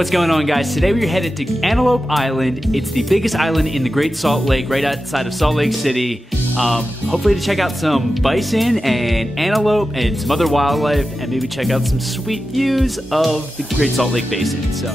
What's going on, guys? Today we're headed to Antelope Island. It's the biggest island in the Great Salt Lake, right outside of Salt Lake City. Um, hopefully to check out some bison and antelope and some other wildlife, and maybe check out some sweet views of the Great Salt Lake Basin. So.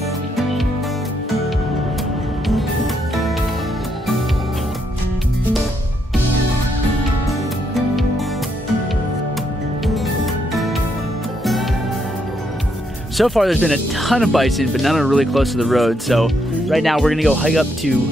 So far, there's been a ton of bison, but none are really close to the road. So right now, we're gonna go hike up to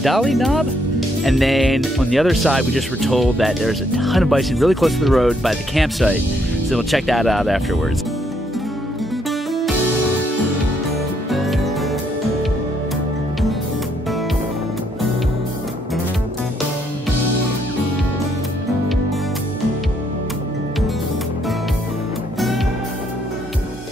Dolly Knob, and then on the other side, we just were told that there's a ton of bison really close to the road by the campsite. So we'll check that out afterwards.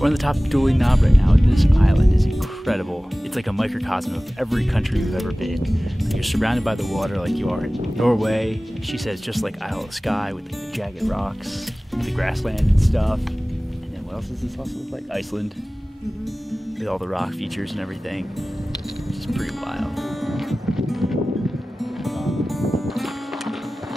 We're on the top of Knob right now, this island is incredible. It's like a microcosm of every country we've ever been. You're surrounded by the water like you are in Norway. She says just like Isle of Skye with the jagged rocks, the grassland and stuff. And then what else does this also look like? Iceland. Mm-hmm. With all the rock features and everything. It's pretty wild.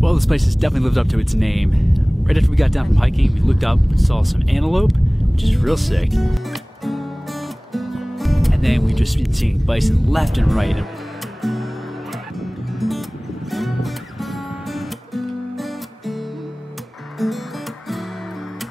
Well, this place has definitely lived up to its name. Right after we got down from hiking, we looked up and saw some antelope, which is real sick. And then we just been seeing bison left and right. At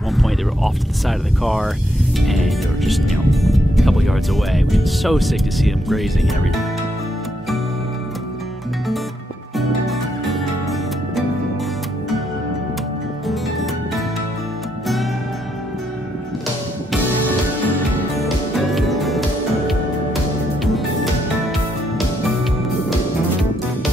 one point, they were off to the side of the car, and they were just, you know, a couple yards away, which is so sick to see them grazing and everything.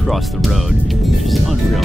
Few even cross the road, is unreal.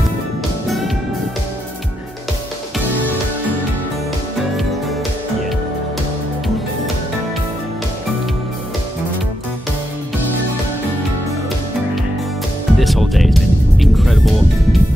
This whole day has been incredible.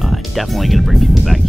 Uh, definitely going to bring people back